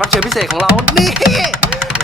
รับเชิญพิเศษของเรา นี่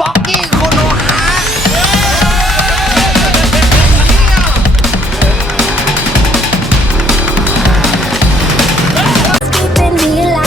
บ็อกกี้โคโนฮะ keeping me alive.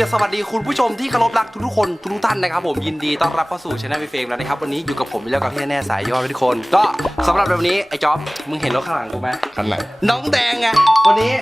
บทีวีสวัสดีคุณผู้ชมที่เคารพรักทุกๆคนทุกๆท่านนะครับผมยินดีต้อนรับเข้าสู่ช anel พี่เฟรมแล้วนะครับวันนี้อยู่กับผมแล้วกับพี่แน่ๆสายยอดทุกคน ก็สำหรับวันนี้ไอ้จ๊อบมึงเห็นรถข้างหลังกูไหมคันไหนน้องแดงไงวันนี้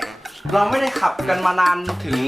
เราไม่ได้ขับกันมานานถึง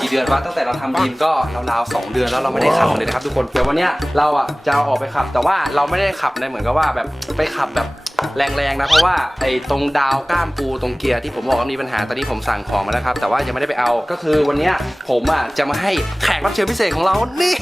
กี่เดือนวะตั้งแต่เราทำทีมก็ราวๆสองเดือนแล้วเราไม่ได้ขับเลยนะครับทุกคนเดี๋ยววันเนี้ยเราอะจะเอาออกไปขับ แต่ว่าเราไม่ได้ขับในเหมือนกับว่าแบบไปขับแบบ แรงๆนะเพราะว่าไอ้ตรงดาวก้ามปูตรงเกียร์ที่ผมบอกว่ามีปัญหาตอนนี้ผมสั่งของมาแล้วครับ แต่ว่ายังไม่ได้ไปเอาก็คือวันเนี้ยผมอะจะมาให้แขกรับเชิญพิเศษของเรานี่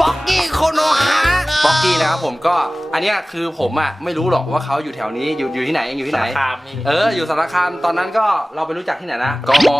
บ็อกก นะครับผมก็อันเนี้ยคือผมอะไม่รู้หรอกว่าเขาอยู่แถวนี้อยู่อยู่ที่ไหนเองอยู่ที่ไหนสารคามนี่ เอออยู่สารคามตอนนั้นก็เราไปรู้จักที่ไหนนะกม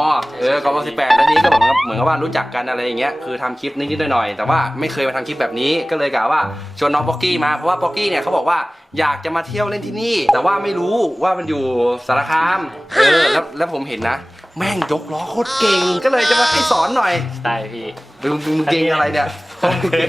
เออกมสิบแปดแล้วนี้ก็เหมือนกับเหมือนกับว่ารู้จักกันอะไรอย่างเงี้ยคือทำคลิปนิดๆหน่อยๆแต่ว่าไม่เคยมาทำคลิปแบบนี้ก็เลยกล่าวว่าชวนน้องป๊อกกี้มาเพราะว่าป๊อกกี้เนี่ยเขาบอกว่าอยากจะมาเที่ยวเล่นที่นี่ แต่ว่าไม่รู้ว่ามันอยู่สารคามเออแล้วแล้วผมเห็นนะ แม่งยกล้อโคตรเก่งก็เลยจะมาให้สอนหน่อยใช่พี่มึงมึงมึงเก่งอะไรเนี่ยผมเขิน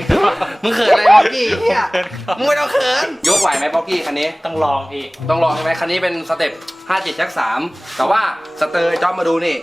มึงเขินอะไรป๊อกกี้เนี่ยมึงไม่ต้องเขินยกไหวไหมป๊อกกี้คันนี้ต้องลองพี่ ต้องลองใช่ไหมคันนี้เป็นสเต็ป5 7จัก3แต่ว่าสเตอร์จอมมาดูนี่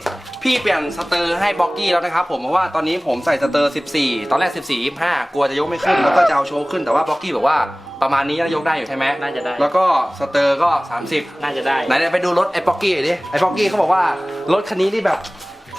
พี่เปลี่ยนสเตอร์ให้บ็อกกี้แล้วนะครับผมเพราะว่าตอนนี้ผมใส่สเตอร์ 14 ตอนแรก 14 25 กลัวจะยกไม่ขึ้นแล้วก็จะเอาโชว์ขึ้นแต่ว่าบ็อกกี้บอกว่าประมาณนี้น่าจะยกได้อยู่ใช่ไหมน่าจะได้ แล้วก็สเตอร์ก็ 30 น่าจะได้ ไหนๆไปดูรถไอ้บ็อกกี้หน่อยดิ ไอ้บ็อกกี้เขาบอกว่ารถคันนี้นี่แบบ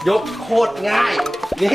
ยกโคตรง่าย นี่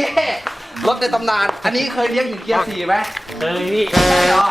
รถในตำนาน อันนี้เคยเลี้ยงถึงเกียร์สี่ไหมเฮ้ยพี่ใช่เหรอ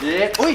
เย็ดอุ้ย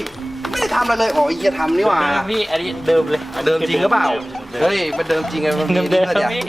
ไม่ได้ทำอะไรเลยอ๋อไอ้เหี้ยทำนี่หว่าเดิมพี่อันนี้เดิมเลยเดิมจริงหรือเปล่าเดิมเฮ้ย มันเดิมจริงไงมันเดิมเดิมเนี่ยพี่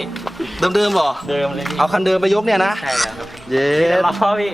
เดิมเดิมเหรอ เดิมเลยพี่เอาคันเดิมไปยกเนี่ยนะ ใช่แล้วครับเย้เดี๋ยวรอพี่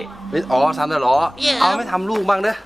อ๋อทำแต่ล้อ เอาไม่ทำลูกบ้างเด้อ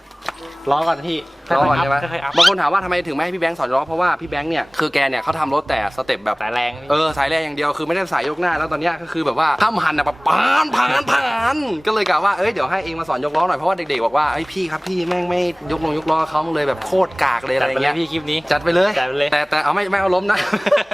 รอก่อนพี่ ล้อก่อนใช่ไหมค่อยๆอัพ บางคนถามว่าทำไมถึงไม่ให้พี่แบงค์สอนล้อเพราะว่าพี่แบงค์เนี่ยคือแกเนี่ยเขาทำรถแต่สเต็ปแบบสายแรงพี่เออสายแรงอย่างเดียวคือไม่ได้สายยกหน้าแล้วตอนเนี้ยก็คือแบบว่าถ้ามหันอะแบบปานผ่านผ่านก็เลยกะว่าเอ้ยเดี๋ยวให้เองมาสอนยกล้อหน่อยเพราะว่าเด็กๆบอกว่าเอ้ยพี่ครับพี่แม่งไม่ยกลงยกล้อเขาเลยแบบโคตรกากเลยอะจัไรดไปเลเงี้ยยพี่คลิปนี้ จัดไปเลย จัดไปเลย แต่แต่เอาไม่ไม่เอาล้มนะ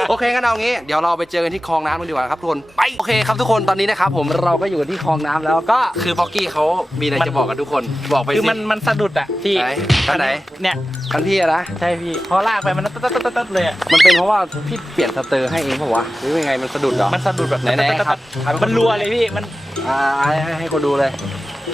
โอเคงั้นเอางี้เดี๋ยวเราไปเจอกันที่คลองน้ำกันดีกว่าครับทุกคนไปโอเคครับทุกคนตอนนี้นะครับผมเราก็อยู่ที่คลองน้ำแล้วก็คือพ็อกกี้เขามีอะไรจะบอกกับทุกคนบอกไปคือสิมันมันสะดุดอะพี่ไหนคันไหนเนี่ย คันพี่อะนะ ใช่พี่ พอลากไปมันตัดตัดตัดตัดเลยอะมันเป็นเพราะว่าพี่เปลี่ยนสเตอร์ให้เองเปล่าวะหรือยังไงมันสะดุดเหรอ มันสะดุดแบบไหนๆตัดตัดครับตัดมันรัวเลยพี่ มันอ่าให้ให้ให้คนดูเลย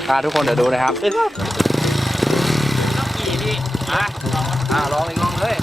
อ่าทุกคนเดี๋ยวดูนะครับต้องขี่พี่อะลองอ่าลองอีกลองเลย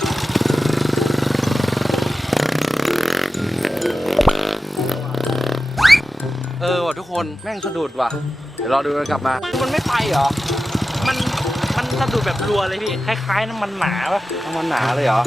เออว่ะทุกคนแม่งสะดุดว่ะ เดี๋ยวรอดูกันกลับมา มันไม่ไปเหรอมัน มันสะดุดแบบรัวเลยพี่ คล้ายๆน้ำมันหนาปะเอามันหนาเลยเหรอ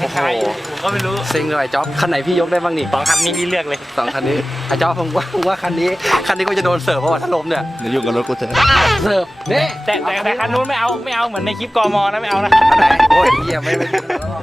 คโอ้โหล้ายๆผมก็ไม่รู้เซ็งเลยไอ้จ๊อบคันไหนพี่ยกได้บ้างนี่สองคันนี้พี่เลือกเลย สองคันนี้ไอ้จ๊อบผมว่าผมว่าคันนี้คันนี้ก็จะโดนเสิร์ฟเพราะว่าถ้าล้มเนี่ยเดี๋ยวอยู่กับรถกูเถอะเสิร์ฟนี่แต่แต่แต่คันนู้นไม่เอาไม่เอาเหมือนในคลิปกมนะไม่เอานะคันไหนโอ้ยเหี้ยไม่ไม่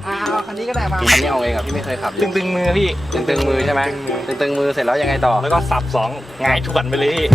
อ่าเอาคันนี้ก็ได้มาคันนี้เอาเองอะพี่ไม่เคยขับเลยตึงตึงๆมือพี่ตึงตึงมือใช่ไหมตึงตึงมือเสร็จแล้วยังไงต่อ แล้วก็สับสองหงายทวนไปเลยพี่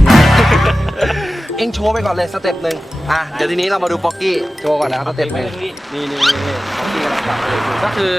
เอ็งโชว์ไปก่อนเลยสเต็ปหนึ่งอะเดี๋ยวทีนี้เรามาดูป๊อกกี้โชว์ก่อนนะครับสเต็ปหนึ่งนี่นี่นี่นี่ป๊อกกี้กำลังปรับเลยก็คือ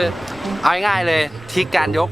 เอาง่ายๆเลยทริกการยก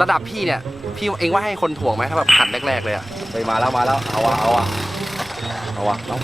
ระดับพี่เนี่ย พี่เอ็งว่าให้คนถ่วงไหมถ้าแบบหัดแรก ๆ เลยอะไปมาแล้วมาแล้วเอาวะเอาวะเอาวะน้อง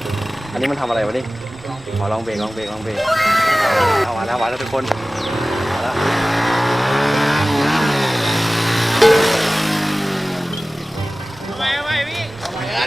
อันนี้มันทำอะไรวะนี่ขอลองเบรกลองเบรกลองเบรกเอามาแล้วมาแล้วทุกคนมาแล้ว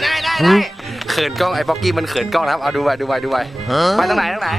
ได้ได้ได้เขินกล้องไอ้ป๊อกกี้มันเขินกล้องนะครับเอาดูไปดูไปดูไปไปทางไหนทางไหน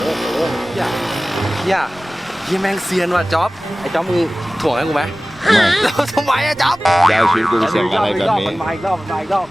โอ้โหเฮียเฮียเฮียแมงเซียนว่ะจ๊อบไอ้จ๊อบมึงถ่วงให้กูไหมแล้วทำไมอะจ๊อบยาวชีวิตกูไปเสี่ยงอะไรแบบนี้ มันมาอีกรอบมันมาอีกรอบ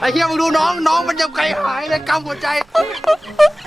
ไอ้เฮียมึงดูน้องน้องมันยังไกลหายเลยกำหัวใจ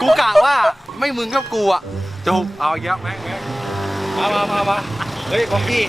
กูกะว่าไม่มึงกับกูอะจูบเอาอีกแล้วแม่งแม่งมามามามาเฮ้ยของพี่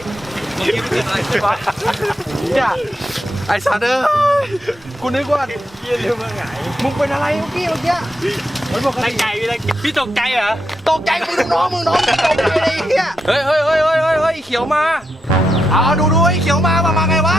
เมื่อกี้มันเกิดอะไรขึ้นวะเนี่ยไอ้สัตว์เอ้ยโคกูนึกว่าเยี่ยเรื่องมึงไงมึงเป็นอะไรเมื่อกี้เมื่อกี้มันบอกตกใจพี่ตกพี่ตกใจเหรอตกใจมึงน้องมึงน้องมึงตกใจเลยไอ้เฮียเฮ้ยเฮ้ยเฮ้ยเฮ้ยเฮ้ยเฮ้ยเขียวมาเอาดูดูไอ้เขียวมามามาไงวะ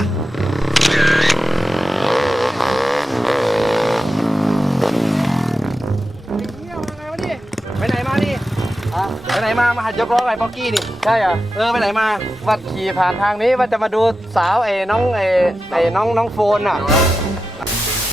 ไปไหนมามาหัดยกล้อไอ้ป๊อกกี้นี่ใช่เหรอเออไปไหนมาวัดขี่ผ่านทางนี้ว่าจะมาดูสาวไอ้น้องไอ้ไอ้น้องน้องโฟนอะ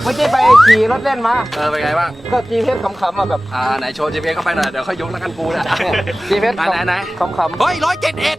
เมื่อกี้ไปขี่รถเล่นมา เออเป็นไงบ้าง ก็จีเพชขำๆมาแบบ อ่าไหนโชว์ GPS เข้าไปหน่อย เดี๋ยวค่อยยกแล้วกันกูนะจีเพชไหนไหนไหนขำๆเฮ้ยร้อยเจ็ดเอ็ด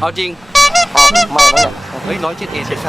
เอาจริงเอาไม่แล้วเนี่ยเฮ้ยร้อยเจ็ดเอ็ดใช่ไหม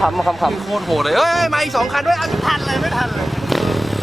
ขำๆมาขำโคตรโหดเลยเฮ้ยมาอีกสองคันด้วย เอาทันเลยไม่ทันเลย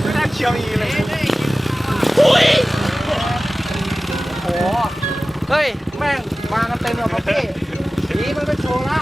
ไม่น่าเชียวอีเลยโอ้โห เฮ้ย แม่ง มากันเต็มเลยครับพี่นี่มันเป็นโชว์ละ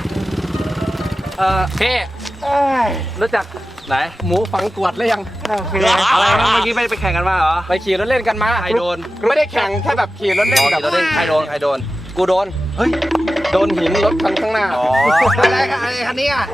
เออพี่ๆเอ้ยรู้จักไหน หมูฝังกวดหรือยัง อะไรนะเมื่อกี้ไปไปแข่งกันมาเหรอ ไปขี่รถเล่นกันมาใครโดน ไม่ได้แข่งแค่แบบขี่รถเล่นอ๋อแบบเดี๋ยวเล่นใครโดน ใครโดน กูโดน เฮ้ย โดนหินรถคันข้างหน้า อ๋อ อะไรกันอะไรคันนี้อะ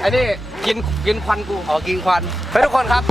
ไอ้นี่กินกินควันกู อ๋อ กินควันเฮ้ยทุกคนครับ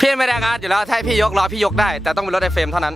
พี่ไม่ได้งานอยู่แล้วถ้าให้พี่ยกล้อพี่ยกได้ แต่ต้องเป็นรถไอเฟรมเท่านั้น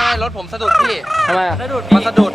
ไม่รถผมสะดุดพี่ ทำไมอะแล้วดูดมันสะดุด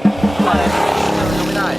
ยังไม่ได้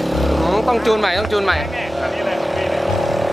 อืมต้องจูนใหม่ต้องจูนใหม่แม่คันนี้เลยของพี่เนี่ย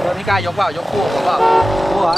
รถพี่กล้ายกเปล่ายกคู่ผมเปล่ากูเหรอ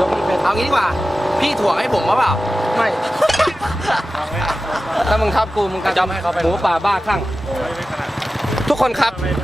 ยกไม่เป็นเอางี้ดีกว่า พี่ถ่วงให้ผมมาเปล่า ไม่เอาไม่เอาถ้ามึงทับกูมึงกลายจำให้เขาไปหมูป่าบ้าคลั่งไม่ขนาดทุกคนครับไม่ทำ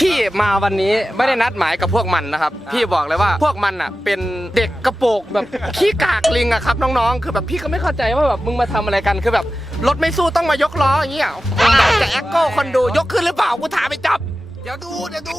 พี่มาวันนี้ไม่ได้นัดหมายกับพวกมันนะครับ พี่บอกเลยว่าพวกมันอะ เป็นเด็กกระโปรงแบบขี้กากลิงอะครับน้องๆ คือแบบพี่ก็ไม่เข้าใจว่าแบบมึงมาทำอะไรกันคือแบบรถไม่สู้ต้องมายกล้ออย่างเงี้ยมึงแบบจะแอคโก้คนดูยกขึ้นหรือเปล่ากูถามไปจับเดี๋ยวดูเดี๋ยวดู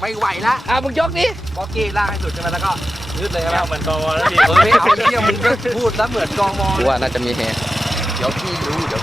ไม่ไหวละอะมึงยกดิบอกกี้ลากให้สุดใช่ไหมแล้วก็ยืดเลยใช่ไหมเอาเหมือนกอแล้วพี่เออไม่เอาเที่ยมึงก็พูดแล้วเหมือนกองมองกูว่าน่าจะมีแฮเดี๋ยวพี่รู้เดี๋ยว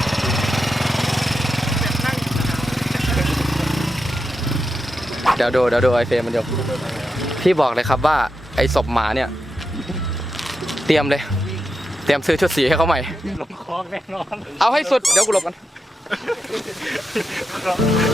เดี๋ยวดูเดี๋ยวดูไอเฟรมมันยกพี่บอกเลยครับว่าไอศพหมาเนี่ย เตรียมเลย เตรียมซื้อชุดสีให้เขาใหม่ ลงคลองแน่นอนเอาให้สุดเดี๋ยวกูหลบกัน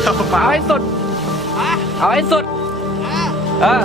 เอาเปล่าเอาให้สุด เอาให้สุดเออ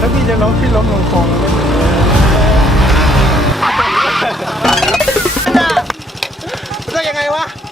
ถ้าพี่จะล้มพี่ล้มลงคลองเลย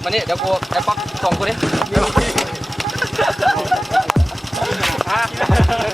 มานี่เดี๋ยวกูไอ้ป๊อกส่งกูดิ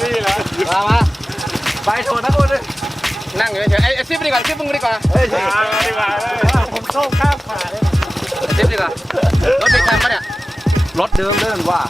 นี่แหละมามาไปโทษนะคนเลยนั่งอยู่เฉยๆไอ้ไอ้ซิปดีกว่าซิปมึงดีกว่าเฮ้ยมาดีกว่าเลยผมเข้าข้ามขาเลยไอ้ซิปดีกว่ารถมีแคมปะเนี่ยรถเดิมเดิมว่า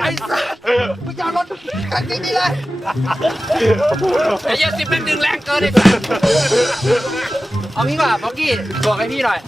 ไอ้สัสมึงจะเอารถกันจริงๆเลย ไอ้เหี้ยซิปเป็นดึงแรงเกินไอ้สัส เอางี้ป่ะบ็อกกี้บอกให้พี่หน่อย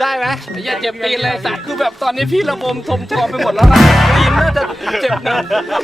ได้ไหมไอ้เหี้ยเจ็บตีนเลยสัตว์คือแบบตอนนี้พี่ระบมทมทอไปหมดแล้วนะตีนน่าจะเจ็บนะ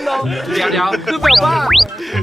น้องเดี๋ยวเดี๋ยวๆคือแบบว่า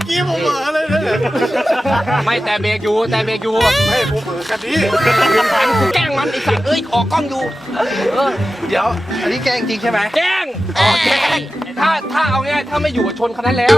กี้ผมเหมือเลยเนี่ย ไม่แต่เบรกอยู่แต่เบรกอยู่ไม่ผมเหมือกันนี้มันกูแกล้งมันไอ้สัตว์เอ้ยออกกล้องอยู่เดี๋ยว อันนี้แกล้งจริงใช่ไหมแกล้งอ๋อแกล้งถ้าถ้าเอาง่ายๆถ้าไม่อยู่อะชนคันนั้นแล้ว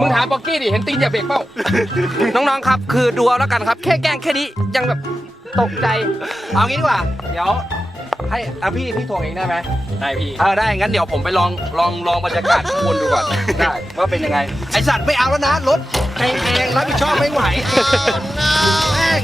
มึงถามป๊อกกี้ดิเห็นตีนอย่าเบรกเปล่าน้องๆครับ คือดูเอาแล้วกันครับ แค่แกล้งแค่นี้ยังแบบตกใจ เอางี้ดีกว่า เดี๋ยว ให้อะพี่พี่ทวงเองได้ไหมได้พี่ เออได้งั้นเดี๋ยวผมไปลองลองลองบรรยากาศข้างบนดูก่อนได้ ว่าเป็นยังไง ไอสัตว์ไม่เอาแล้วนะรถแพงๆรับผิดชอบไม่ไหวแม่ง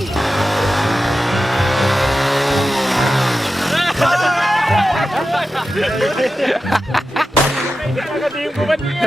กระดิ่งกูวันนี้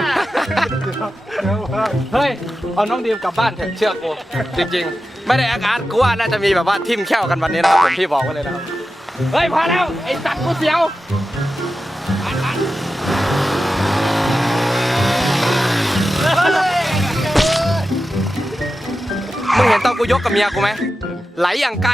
เฮ้ย เอาน้องดีมกลับบ้านเถอะเชื่อกูจริงๆ ไม่ได้อาการกูว่าน่าจะมีแบบว่าทิมแค่วกันวันนี้นะครับผมพี่บอกไว้เลยนะครับ เฮ้ยพอแล้ว ไอ้สัตว์กูเสียวมึงเห็นตอนกูยกกับเมียกูไหมไหลอย่างไกล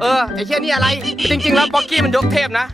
เออ ไอ้เชี่ยนี่อะไร จริง ๆ แล้วป๊อกกี้มันยกเทพนะ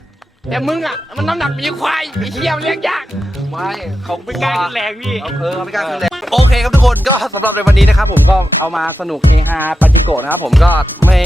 แต่มึงอะ มันน้ำหนักมีควาย ไอ้เชี่ยมันเลี้ยงยาก ไม่เขาไม่กล้าขึ้นแรงพี่ เออไม่กล้าขึ้นเลย โอเคครับทุกคนก็สำหรับในวันนี้นะครับ ผมก็เอามาสนุกเฮฮาปาจิงโกะนะครับผมก็ไม่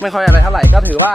ไม่ค่อยอะไรเท่าไหร่ก็ถือว่า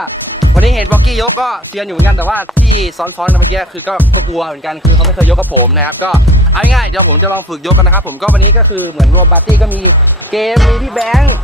วันนี้เห็นบ็อกกี้ยกก็เซียนอยู่เหมือนกันแต่ว่าที่ซ้อนๆกันเมื่อกี้คือก็ก็กลัวเหมือนกันคือเขาไม่เคยยกกับผมนะครับก็เอาง่ายๆเดี๋ยวผมจะลองฝึกยกกันนะครับผมก็วันนี้ก็คือเหมือนรวมปาร์ตี้ก็มีเกมมีพี่แบงค์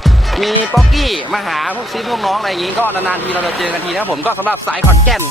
มีป๊อกกี้มาหาพวกซีพวกน้องอะไรอย่างงี้ก็นานๆทีเราจะเจอกันทีนะครับผมก็สำหรับสายขอนแก่น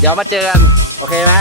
เดี๋ยวมาเจอกันโอเคไหม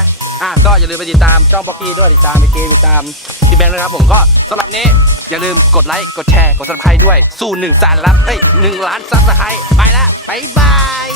อะก็อย่าลืมไปติดตามช่องป๊อกกี้ด้วยติดตามพี่เกมติดตาม แบงค์ด้วยนะครับผมก็สำหรับนี้อย่าลืมกดไลค์ กดแชร์ กดซับสไครต์ด้วย สู้หนึ่งแสนรับเอ้ยหนึ่งล้านซับสไครต์ไปละบายบาย